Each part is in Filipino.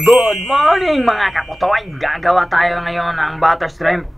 Good morning mga kaputoy! Gagawa tayo ngayon ng butter shrimp.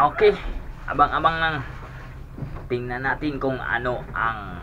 Okay, abang-abang lang. Tingnan natin kung ano ang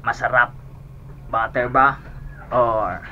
masarap. Butter ba? Or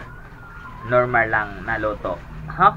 normal lang na luto? Ha?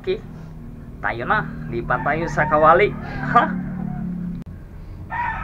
Okay? Tayo na. Lipat tayo sa kawali. Ha?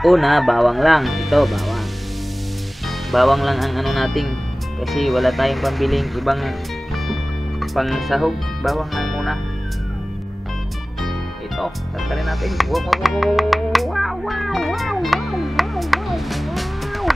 Una, bawang lang. Ito, bawang. Bawang lang ang ano nating kasi wala tayong pambiling ibang pang sahog bawang lang muna. Ito tanggalin natin. Wow wow wow wow wow wow wow wow.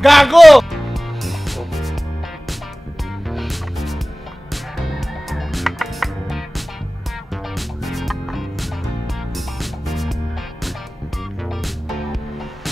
Gago!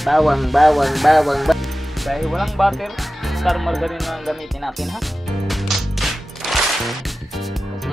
bawang bawang bawang ba dahil walang butter star margarine na ang gamitin natin ha? Kasi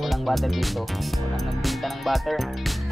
walang butter dito. Walang nagbinta ng butter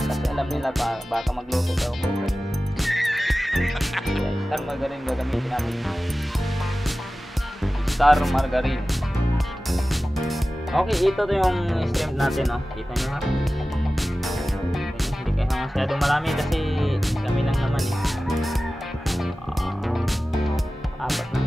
kasi alam nila pa baka magluto daw. Ako star margarine gagamitin natin. Star margarine. Okay ito to yung shrimp natin no? Kita nyo ha? Hindi kayo masyadong marami kasi kami lang naman eh. Ah, apat na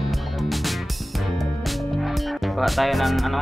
kuha tayo ng ano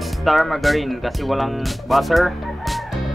star margarine kasi walang butter.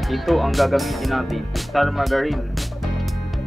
Ito ang gagamitin natin star margarine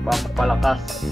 pampalakas.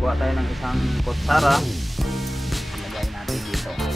Kuha tayo ng isang kutsara. Lagay natin dito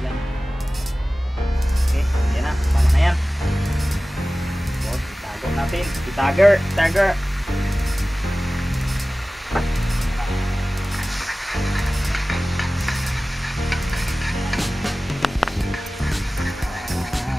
lang. Okay, yan na. Paano na yan? Tapos, itago natin. Itager, itager.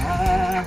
Ah,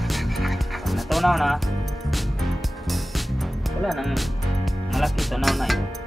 natunaw na. Wala nang malaki. Tunaw na eh.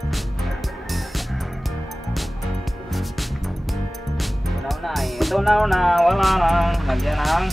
Tunaw na eh. Tunaw na. Wala nang. Lagyan ng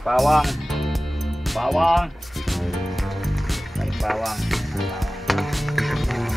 bawang. Bawang. May bawang.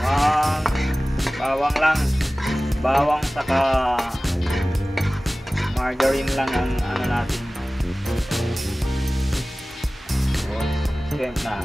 Bawang. Bawang lang. Bawang saka margarine lang ang ano natin. Shrimp na.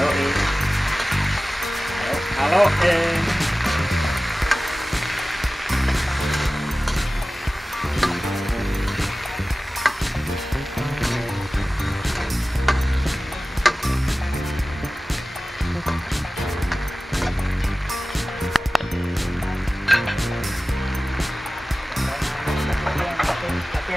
halo E. halo, halo eh.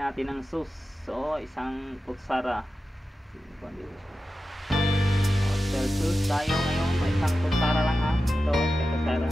Natin ng sauce. So, isang kutsara. Hotel sauce tayo ngayon. May isang kutsara lang ha. Ito, isang kutsara.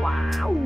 Wow!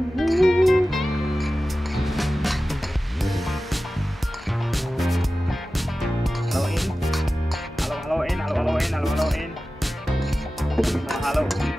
Haluin. Halo-haloin, halo-haloin, halo-haloin. Halo. Halo.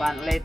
panlit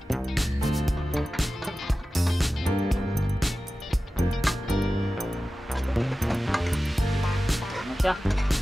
Masya ah?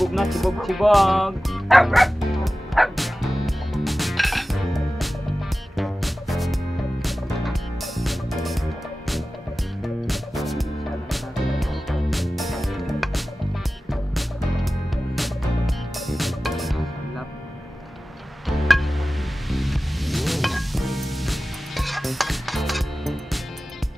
Sibog na sibog sibog.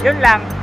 Yun lang.